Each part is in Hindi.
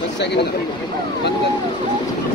दस सेकंड बंद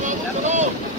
Let's go!